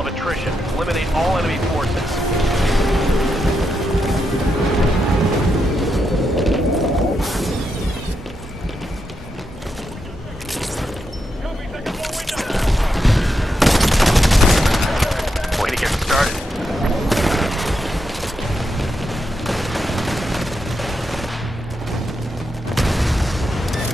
of attrition. Eliminate all enemy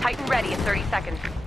Titan ready in 30 seconds.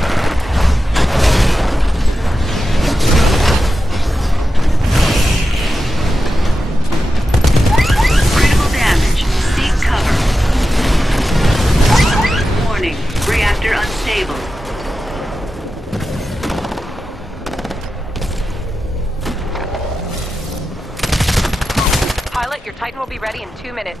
Two minutes.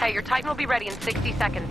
Hey, your Titan will be ready in 60 seconds.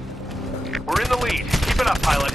We're in the lead. Keep it up, pilot.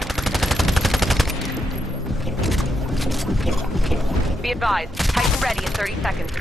Be advised, Titan ready in 30 seconds.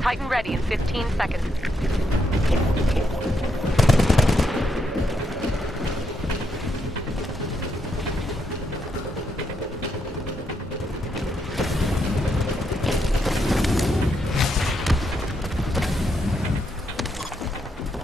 Titan ready in 15 seconds.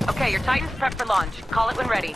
Okay, your Titan's prepped for launch. Call it when ready.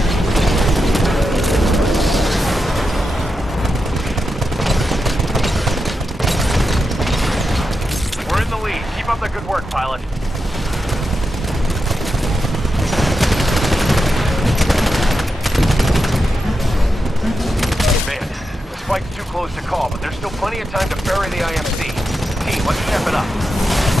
Close to call, but there's still plenty of time to bury the IMC. Team, let's step it up.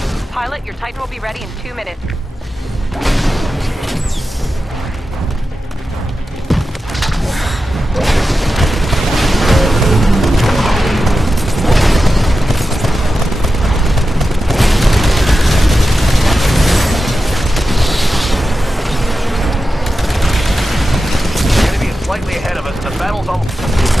Battle's on.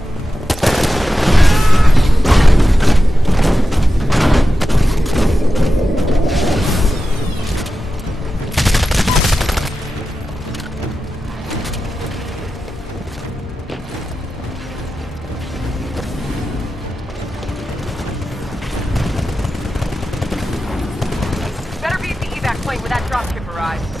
drive.